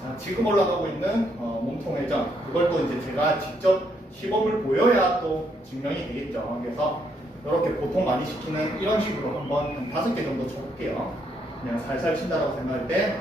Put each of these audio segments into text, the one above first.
자, 지금 올라가고 있는 어, 몸통 회전 그걸 또 이제 제가 직접 시범을 보여야 또 증명이 되겠죠. 그래서 이렇게 보통 많이 시키는 이런 식으로 한번 한 다섯 개 정도 쳐볼게요. 그냥 살살 친다라고 생각할 때,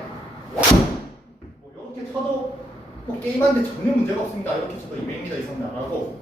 뭐 이렇게 쳐도 뭐 게임하는데 전혀 문제가 없습니다. 이렇게 쳐도 200m 이상 나가고,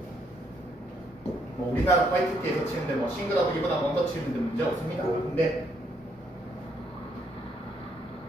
뭐 우리나라 파이트기에서 치는데 뭐 싱글하고 이거나 먼저 치는데 문제 없습니다. 근데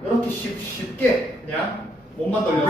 이렇게 쉽, 쉽게 그냥 몸만 돌려서?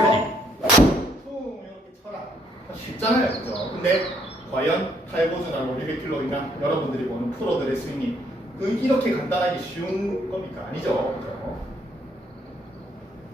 퉁 이렇게 쳐라. 쉽잖아요 그죠? 근데 과연 탈고주나 로리베킬로이나 여러분들이 보는 프로들의 스윙이 그 이렇게 간단하게 쉬운 겁니까? 아니죠 그죠?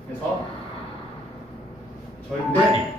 그래서 절대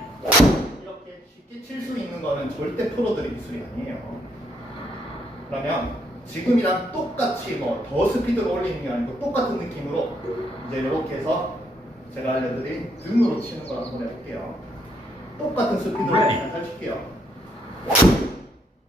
이렇게 쉽게 칠 수 있는 거는 절대 프로들의 기술이 아니에요. 그러면 지금이랑 똑같이 뭐 더 스피드를 올리는 게 아니고 똑같은 느낌으로 이제 이렇게 해서 제가 알려드린 등으로 치는 걸 한번 해볼게요. 똑같은 스피드로. 살살 칠게요.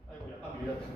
아이고 약간 밀렸다.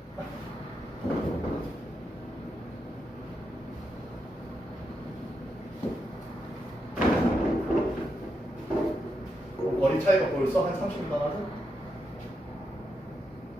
거리 차이가 벌써 한 30분 나가죠?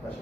다시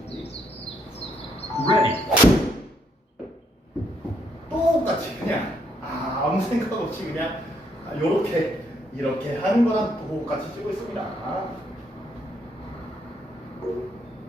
Ready. 똑같이 그냥 아, 아무 생각 없이 그냥 이렇게 이렇게 하는 거랑 똑같이 찍고 있습니다.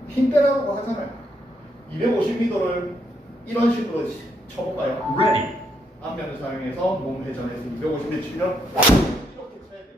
힘 빼라고 하잖아요. 250m를 이런 식으로 쳐볼까요? Ready. 앞면을 사용해서 몸 회전해서 250m 치면 이렇게 쳐야 돼요.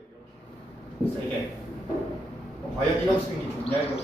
이렇게 세게. 어, 과연 이런 스윙이 좋냐 이거.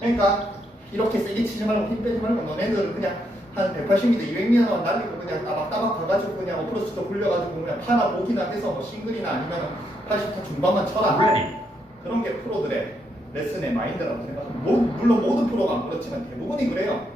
그러니까 이렇게 세게 치지 말고 힘 빼지 말고 너네들은 그냥 한 180m, 200m만 날리고 그냥 따박따박 가가지고 그냥 어프로치도 굴려가지고 그냥 파나 보기나 해서 뭐 싱글이나 아니면 80타 중반만 쳐라. Ready. 그런 게 프로들의 레슨의 마인드라고 생각합니다. 뭐, 물론 모든 프로가 안 그렇지만 대부분이 그래요.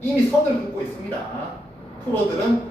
이미 선을 긋고 있습니다. 프로들은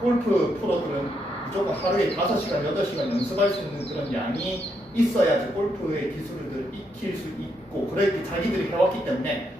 골프 프로들은 무조건 하루에 5시간, 8시간 연습할 수 있는 그런 양이 있어야지 골프의 기술을 익힐 수 있고 그렇게 자기들이 해왔기 때문에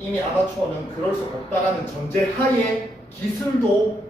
이미 아마추어는 그럴 수 없다라는 전제 하에 기술도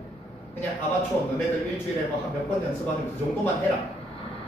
그냥 아마추어 너네들 일주일에 뭐한몇 번 연습하는 그 정도만 해라.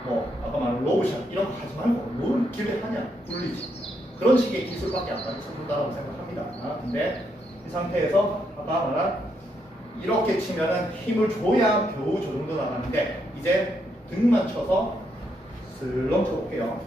뭐 아까 말한 로우샷 이런 거 하지 말고 뭘 기회 하냐 굴리지 그런 식의 기술밖에 안 가르쳐 준다고 생각합니다. 아, 근데 이 상태에서 아까 말한 이렇게 치면은 힘을 줘야 겨우 저 정도 나가는데 이제 등만 쳐서 슬렁 쳐볼게요.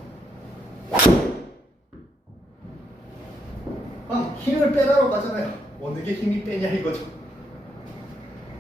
아, 힘을 빼라고 하잖아요. 어느 게 힘이 빼냐 이거죠.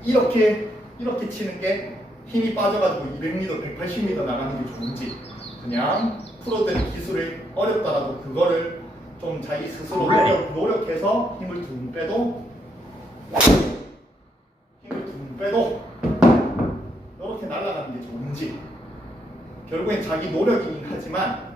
이렇게 이렇게 치는 게 힘이 빠져가지고 200m, 180m 나가는 게 좋은지 그냥 프로들의 기술이 어렵더라도 그거를 좀 자기 스스로 노력, 노력해서 힘을 둥 빼도 힘을 둥 빼도 이렇게 날아가는 게 좋은지 결국엔 자기 노력이긴 하지만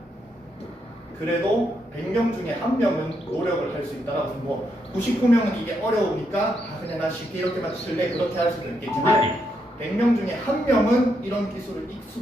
그래도 100명 중에 한 명은 노력을 할 수 있다라고 해서 뭐 99명은 이게 어려우니까 아, 그냥 난 쉽게 이렇게만 칠래 그렇게 할 수도 있겠지만 Ready. 100명 중에 한 명은 이런 기술을 익수,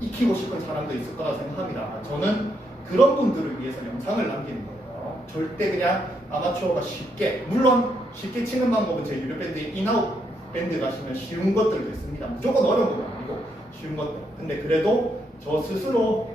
익히고 싶은 사람도 있을 거라 생각합니다. 저는 그런 분들을 위해서 영상을 남기는 거예요. 절대 그냥 아마추어가 쉽게 물론 쉽게 치는 방법은 제 유료 밴드인 인아웃 밴드 가시면 쉬운 것들도 있습니다. 무조건 어려운 건 아니고 쉬운 것들. 근데 그래도 저 스스로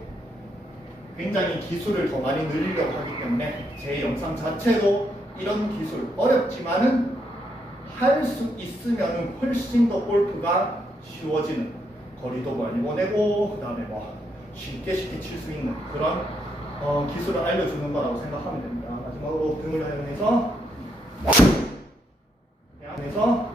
굉장히 기술을 더 많이 늘리려고 하기 때문에 제 영상 자체도 이런 기술 어렵지만은 할 수 있으면 훨씬 더 골프가 쉬워지는 거리도 많이 보내고 그 다음에 뭐 쉽게 쉽게 칠 수 있는 그런 어, 기술을 알려주는 거라고 생각하면 됩니다. 마지막으로 등을 그냥해서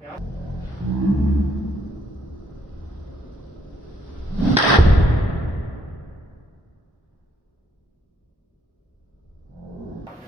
그냥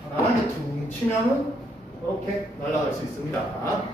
편안하게 둥 치면은 이렇게 날아갈 수 있습니다.